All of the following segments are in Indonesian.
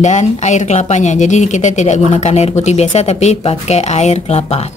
dan air kelapanya. Jadi kita tidak gunakan air putih biasa tapi pakai air kelapa.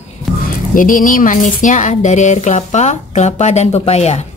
Jadi ini manisnya dari air kelapa, kelapa dan pepaya.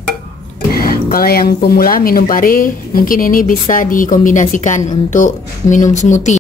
Kalau yang pemula minum pare, mungkin ini bisa dikombinasikan untuk minum smoothie.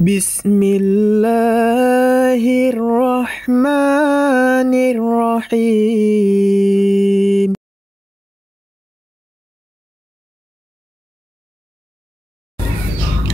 Bismillahirrahmanirrahim.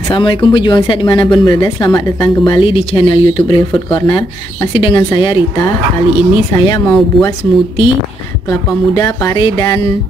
Assalamualaikum pejuang sehat di mana pun berada. Selamat datang kembali di channel youtube Real Food Corner. Masih dengan saya Rita. Kali ini saya mau buat smoothie Kelapa muda, pare dan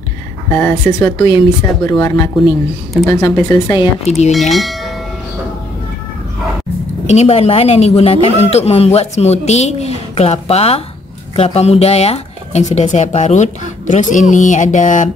uh, Sesuatu yang bisa berwarna kuning. Tonton sampai selesai ya videonya. Ini bahan-bahan yang digunakan untuk membuat smoothie Kelapa Kelapa muda ya Yang sudah saya parut. Terus ini ada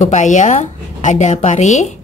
Pepaya Ada pare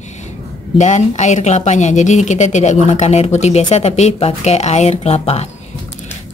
dan air kelapanya. Jadi kita tidak gunakan air putih biasa tapi pakai air kelapa.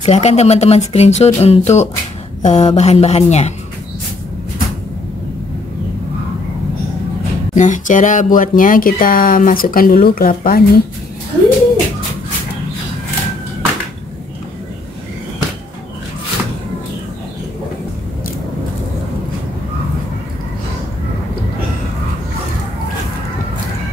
Silahkan teman-teman screenshot untuk uh, bahan-bahannya. Nah cara buatnya kita masukkan dulu kelapa nih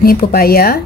ini pepaya.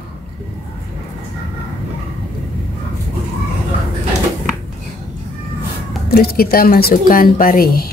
Terus kita masukkan pare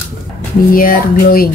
biar glowing.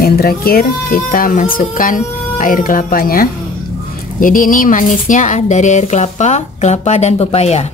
Yang terakhir kita masukkan air kelapanya. Jadi ini manisnya dari air kelapa kelapa dan pepaya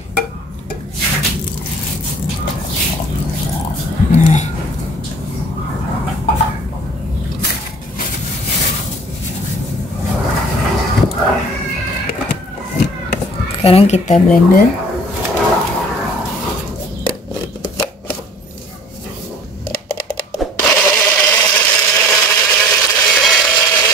sekarang kita blender.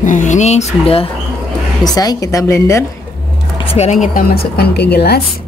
Nah ini sudah selesai kita blender. Sekarang kita masukkan ke gelas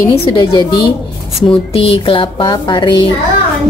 ini sudah jadi smoothie kelapa, pare,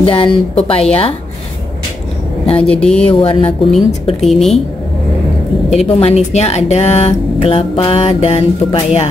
dan pepaya. Nah jadi warna kuning seperti ini. Jadi pemanisnya ada kelapa dan pepaya.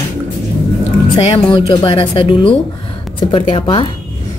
Saya mau coba rasa dulu seperti apa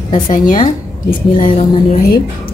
rasanya. Bismillahirrahmanirrahim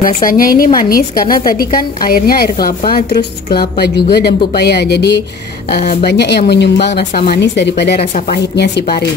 rasanya ini manis karena tadi kan airnya air kelapa terus kelapa juga dan pepaya. Jadi uh, banyak yang menyumbang rasa manis daripada rasa pahitnya si pari.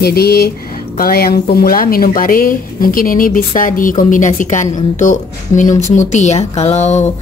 Jadi kalau yang pemula minum pari mungkin ini bisa dikombinasikan untuk minum smoothie ya. Kalau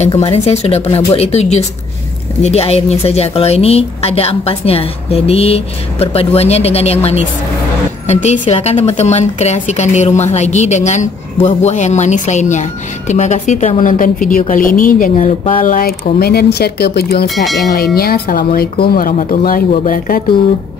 yang kemarin saya sudah pernah buat itu jus. Jadi airnya saja. Kalau ini ada ampasnya. Jadi perpaduannya dengan yang manis Nanti silakan teman-teman kreasikan di rumah lagi dengan buah-buah yang manis lainnya. Terima kasih telah menonton video kali ini. Jangan lupa like, komen, dan share ke pejuang sehat yang lainnya. Assalamualaikum warahmatullahi wabarakatuh.